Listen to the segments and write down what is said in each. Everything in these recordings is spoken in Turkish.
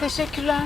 Teşekkürler.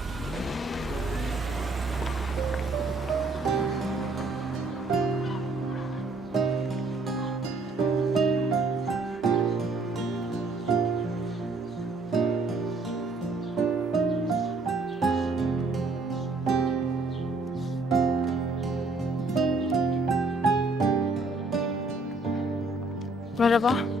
Merhaba.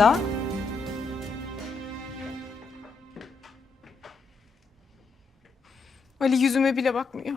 Sevda. Ali yüzüme bile bakmıyor.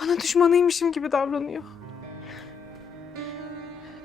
Bana düşmanıymışım gibi davranıyor.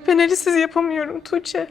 Ben Ali'siz yapamıyorum Tuğçe.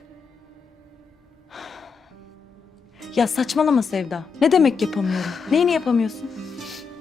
Ya saçmalama Sevda. Ne demek yapamıyorum? Neyini yapamıyorsun?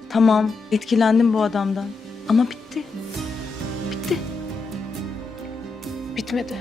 Tamam, etkilendim bu adamdan. Ama bitti. Bitti. Bitmedi.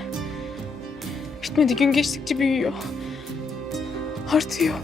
Bitmedi. Gün geçtikçe büyüyor. Artıyor.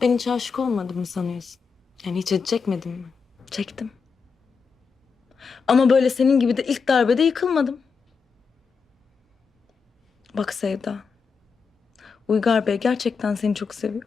Ben hiç aşık olmadım mı sanıyorsun? Yani hiç acı çekmedim mi? Çektim. Ama böyle senin gibi de ilk darbede yıkılmadım. Bak Sevda. Uygar Bey gerçekten seni çok seviyor.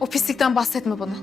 O pislikten bahsetme bana.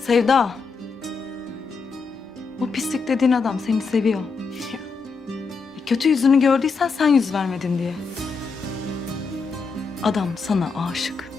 Sevda. O pislik dediğin adam seni seviyor. E, Kötü yüzünü gördüysen sen yüz vermedin diye. Adam sana aşık.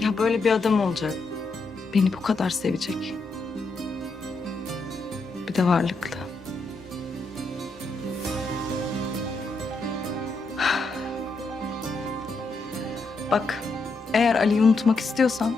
Ya böyle bir adam olacak. Beni bu kadar sevecek. Bir de varlıklı. Bak, eğer Ali'yi unutmak istiyorsan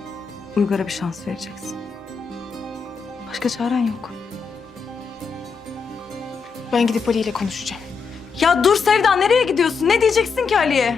Uygar'a bir şans vereceksin. Başka çaren yok. Ben gidip Ali ile konuşacağım. Ya dur Sevda nereye gidiyorsun? Ne diyeceksin ki Ali'ye?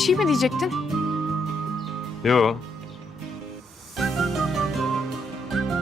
Şey mi diyecektin? Yo.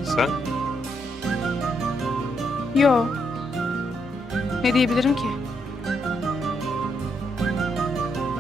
Sen? Yo. Ne diyebilirim ki?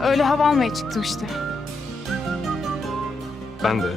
Öyle hava almaya çıktım işte. Ben de.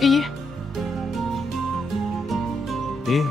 İyi. İyi.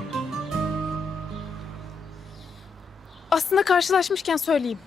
Aslında karşılaşmışken söyleyeyim.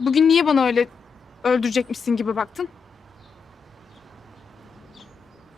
Bugün niye bana öyle öldürecekmişsin gibi baktın?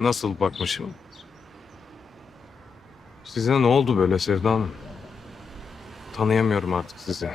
Nasıl bakmışım? Size ne oldu böyle Sevda Hanım? Tanıyamıyorum artık sizi.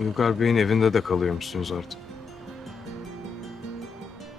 Uygar Bey'in evinde de kalıyormuşsunuz artık.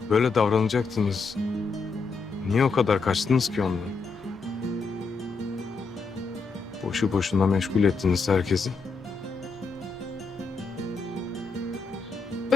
Böyle davranacaktınız. Niye o kadar kaçtınız ki ondan? Boşu boşuna meşgul ettiniz herkesi.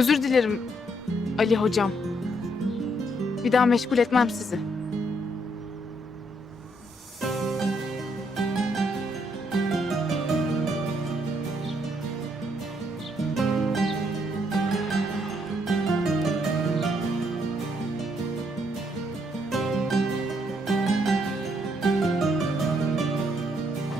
Özür dilerim Ali hocam. Bir daha meşgul etmem sizi.